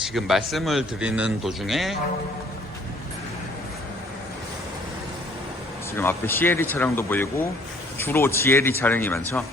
지금 말씀을 드리는 도중에 지금 앞에 CLE 차량도 보이고 주로 GLE 차량이 많죠.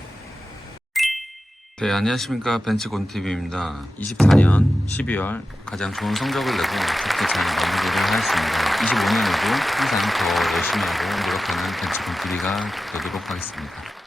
네, 안녕하십니까. 벤츠 곤TV입니다. 24년 12월 가장 좋은 성적을 내고 좋게 잘 마무리를 하였습니다. 25년에도 항상 더 열심히 하고 노력하는 벤츠 곤TV가 되도록 하겠습니다.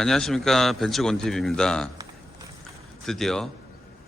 안녕하십니까. 벤츠 곤TV입니다. 드디어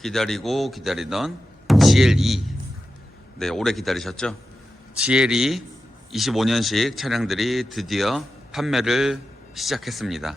기다리고 기다리던 GLE. 네, 오래 기다리셨죠? GLE 25년식 차량들이 드디어 판매를 시작했습니다.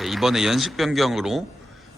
네, 이번에 연식 변경으로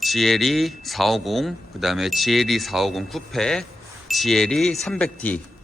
GLE 450, 그 다음에 GLE 450 쿠페, GLE 300D,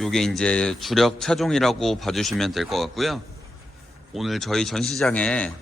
요게 이제 주력 차종이라고 봐주시면 될 것 같고요. 오늘 저희 전시장에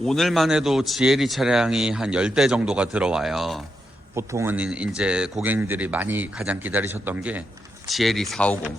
오늘만 해도 GLE 차량이 한 10대 정도가 들어와요. 보통은 이- 이제 고객님들이 많이 가장 기다리셨던 게 GLE 450.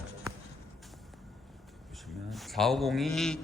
보시면 450이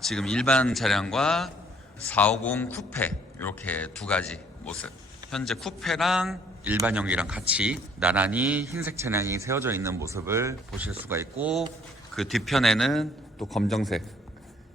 지금 일반 차량과 450 쿠페 이렇게 두 가지 모습. 현재 쿠페랑 일반형이랑 같이 나란히 흰색 차량이 세워져 있는 모습을 보실 수가 있고 그 뒤편에는 또 검정색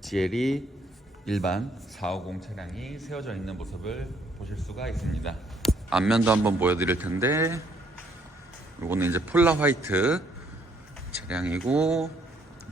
GLE 일반 450 차량이 세워져 있는 모습을 보실 수가 있습니다. 앞면도 한번 보여드릴 텐데 요거는 이제 폴라 화이트 차량이고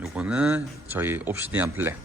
요거는 저희 옵시디안 블랙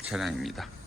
차량입니다.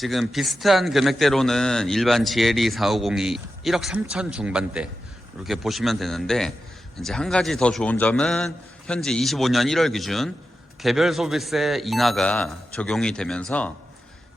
지금 비슷한 금액대로는 일반 GLE 450이 1억 3천 중반대 이렇게 보시면 되는데 이제 한 가지 더 좋은 점은 현재 25년 1월 기준 개별 소비세 인하가 적용이 되면서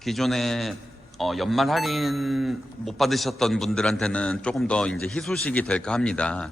기존에 어, 연말 할인 못 받으셨던 분들한테는 조금 더 이제 희소식이 될까 합니다.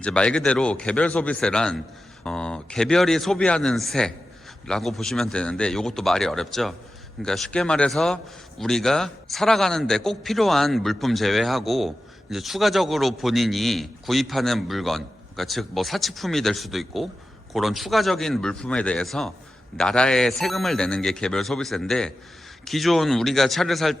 이제 말 그대로 개별 소비세란 어, 개별이 소비하는 세라고 보시면 되는데 이것도 말이 어렵죠. 그러니까 쉽게 말해서 우리가 살아가는데 꼭 필요한 물품 제외하고 이제 추가적으로 본인이 구입하는 물건, 그러니까 즉 뭐 사치품이 될 수도 있고 그런 추가적인 물품에 대해서 나라에 세금을 내는 게 개별 소비세인데 기존 우리가 차를 살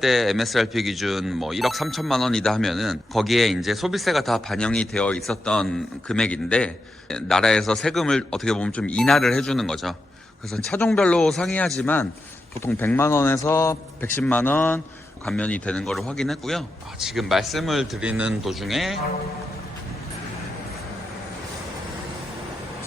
때 MSRP 기준 뭐 1억 3천만 원이다 하면은 거기에 이제 소비세가 다 반영이 되어 있었던 금액인데 나라에서 세금을 어떻게 보면 좀 인하를 해주는 거죠. 그래서 차종별로 상이하지만 보통 100만 원에서 110만 원 감면이 되는 거를 확인했고요. 아, 지금 말씀을 드리는 도중에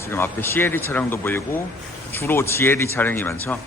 지금 앞에 CLE 차량도 보이고 주로 GLE 차량이 많죠.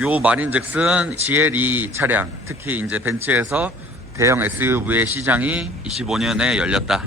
요 말인즉슨 GLE 차량, 특히 이제 벤츠에서 대형 SUV의 시장이 25년에 열렸다.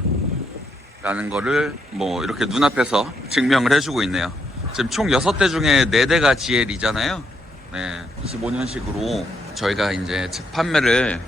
라는 거를 뭐 이렇게 눈앞에서 증명을 해주고 있네요. 지금 총 6대 중에 4대가 GL이잖아요. 네, 25년식으로 저희가 이제 판매를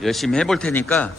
열심히 해볼 테니까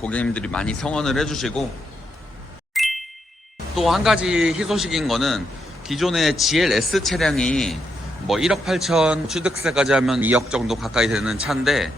고객님들이 많이 성원을 해주시고 또 한 가지 희소식인 거는 기존의 GLS 차량이 뭐 1억 8천 취득세까지 하면 2억 정도 가까이 되는 차인데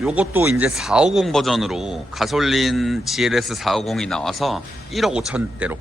요것도 이제 450 버전으로 가솔린 GLS 450이 나와서 1억 5천대로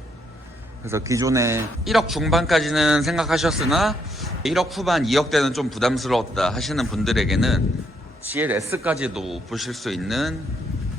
그래서 기존에 1억 중반까지는 생각하셨으나 1억 후반 2억대는 좀 부담스러웠다 하시는 분들에게는 GLS까지도 보실 수 있는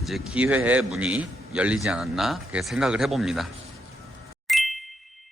이제 기회의 문이 열리지 않았나 생각을 해봅니다.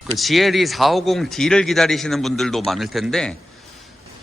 그 GLE 450D를 기다리시는 분들도 많을 텐데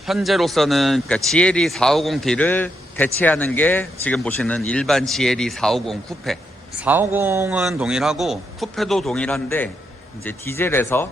현재로서는 그러니까 GLE 450D를 대체하는 게 지금 보시는 일반 GLE 450 쿠페. 450은 동일하고 쿠페도 동일한데 이제 디젤에서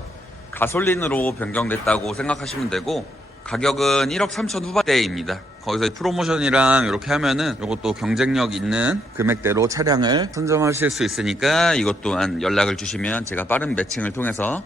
가솔린으로 변경됐다고 생각하시면 되고 가격은 1억 3천 후반대입니다. 거기서 프로모션이랑 이렇게 하면은 이것도 경쟁력 있는 금액대로 차량을 선점하실 수 있으니까 이것 또한 연락을 주시면 제가 빠른 매칭을 통해서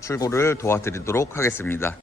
출고를 도와드리도록 하겠습니다.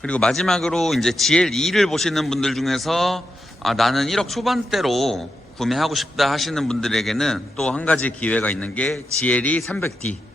그리고 마지막으로 이제 GL2를 보시는 분들 중에서 아, 나는 1억 초반대로 구매하고 싶다 하시는 분들에게는 또 한 가지 기회가 있는 게 GLE 300D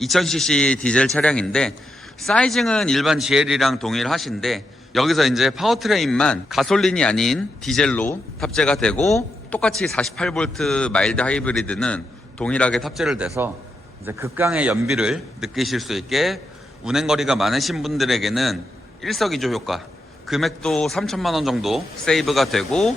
2000cc 디젤 차량인데 사이징은 일반 GL이랑 동일하신데 여기서 이제 파워트레인만 가솔린이 아닌 디젤로 탑재가 되고 똑같이 48V 마일드 하이브리드는 동일하게 탑재를 돼서 이제 극강의 연비를 느끼실 수 있게 운행 거리가 많으신 분들에게는 일석이조 효과. 금액도 3천만 원 정도 세이브가 되고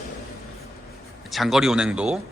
장거리 운행도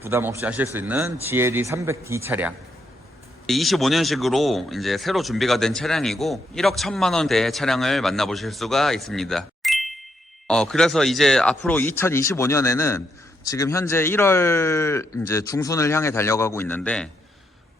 부담 없이 하실 수 있는 GLE 300D 차량 25년식으로 이제 새로 준비가 된 차량이고 1억 1천만 원대의 차량을 만나보실 수가 있습니다. 어 그래서 이제 앞으로 2025년에는 지금 현재 1월 이제 중순을 향해 달려가고 있는데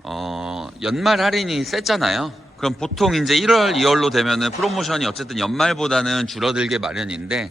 어 연말 할인이 셌잖아요. 그럼 보통 이제 1월, 2월로 되면은 프로모션이 어쨌든 연말보다는 줄어들게 마련인데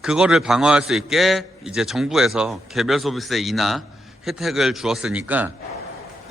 그거를 방어할 수 있게 이제 정부에서 개별 소비세 인하 혜택을 주었으니까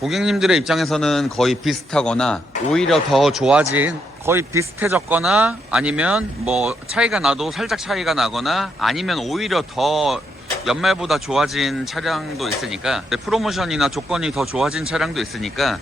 고객님들의 입장에서는 거의 비슷하거나 오히려 더 좋아진 거의 비슷해졌거나 아니면 뭐 차이가 나도 살짝 차이가 나거나 아니면 오히려 더 연말보다 좋아진 차량도 있으니까 네, 프로모션이나 조건이 더 좋아진 차량도 있으니까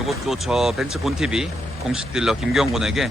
이것도 저 벤츠 본TV 공식 딜러 김경곤에게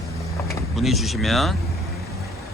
문의 주시면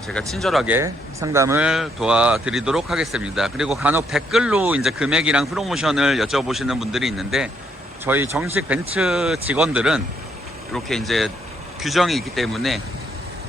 제가 친절하게 상담을 도와드리도록 하겠습니다. 그리고 간혹 댓글로 이제 금액이랑 프로모션을 여쭤보시는 분들이 있는데 저희 정식 벤츠 직원들은 이렇게 이제 규정이 있기 때문에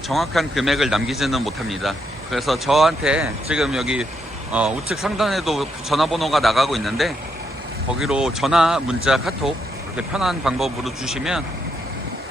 정확한 금액을 남기지는 못합니다. 그래서 저한테 지금 여기 어, 우측 상단에도 전화번호가 나가고 있는데 거기로 전화, 문자, 카톡 이렇게 편한 방법으로 주시면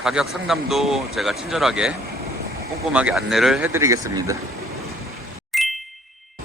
가격 상담도 제가 친절하게 꼼꼼하게 안내를 해드리겠습니다.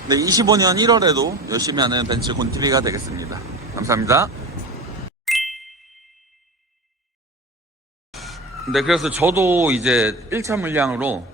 네, 25년 1월에도 열심히 하는 벤츠 곤티비가 되겠습니다. 감사합니다. 네, 그래서 저도 이제 1차 물량으로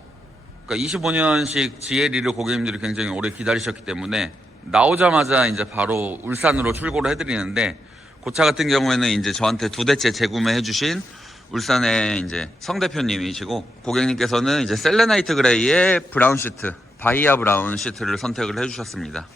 그러니까 25년식 GLE를 고객님들이 굉장히 오래 기다리셨기 때문에 나오자마자 이제 바로 울산으로 출고를 해드리는데 그차 같은 경우에는 이제 저한테 두 대째 재구매해 주신 울산의 이제 성 대표님이시고 고객님께서는 이제 셀레나이트 그레이의 브라운 시트 바이아 브라운 시트를 선택을 해주셨습니다.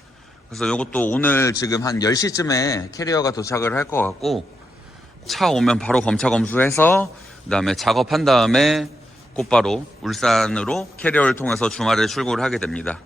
그래서 이것도 오늘 지금 한 10시쯤에 캐리어가 도착을 할 것 같고 차 오면 바로 검차 검수해서 그 다음에 작업한 다음에 곧바로 울산으로 캐리어를 통해서 주말에 출고를 하게 됩니다.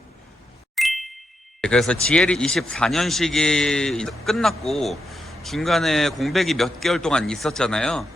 그래서 GL이 24년식이 끝났고 중간에 공백이 몇 개월 동안 있었잖아요.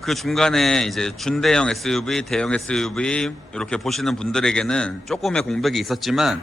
그 중간에 이제 준대형 SUV, 대형 SUV 이렇게 보시는 분들에게는 조금의 공백이 있었지만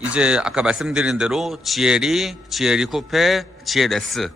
이제 아까 말씀드린 대로 GLE, GLE 쿠페, GLS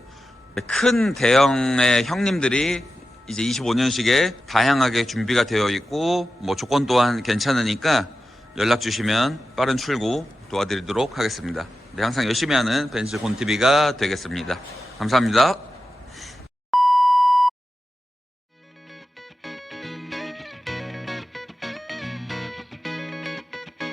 큰 대형의 형님들이 이제 25년식에 다양하게 준비가 되어 있고 뭐 조건 또한 괜찮으니까 연락 주시면 빠른 출고 도와드리도록 하겠습니다. 네, 항상 열심히 하는 벤츠 곤티비가 되겠습니다. 감사합니다.